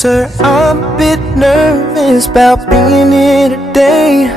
Sir, I'm a bit nervous about being here today.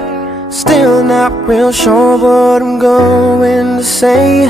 Still not real sure what I'm going to say.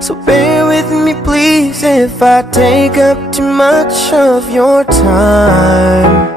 So bear with me, please, if I take up too much of your time.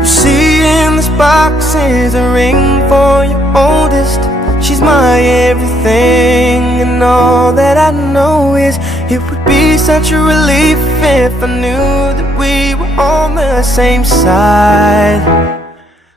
You see, in this box is a ring for your oldest. She's my everything, and all that I know it would be such a relief if I knew that we were on the same side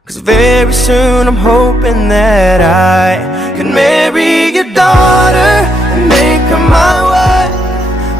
Cause very soon I'm hoping that I can marry your daughter and make her my wife.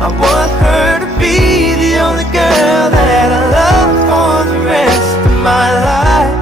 I want her to be the only girl that I love for the rest of my life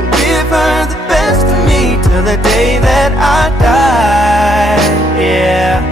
and give her the best of me till the day that I die. Yeah,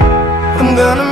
I'm gonna